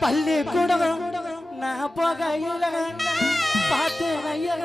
பள்ளிக்கூடம் நான் போகையில பார்த்தேன் ஐயா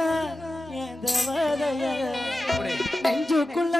என் தேவதைய நெஞ்சுக்குள்ள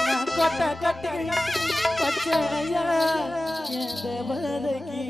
நான் கொட்டை கட்டி பச்சை ஐயா என் தேவதைக்கு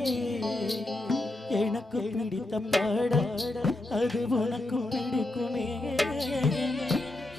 எனக்கு பிடித்த பாட அது உனக்கு பிடிக்குமே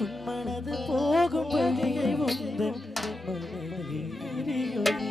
உன் மனது போகும் வழியை உந்தன் மனதில்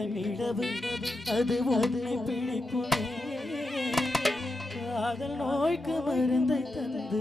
என்னை நிலவு அது உன்னை பிடிக்குமே காதல் நோய்க்கு மருந்தை தந்து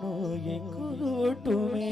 நோயை கூட்டுமே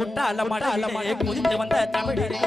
முட்டாள மடால மழை குதித்து வந்த தமிழரே.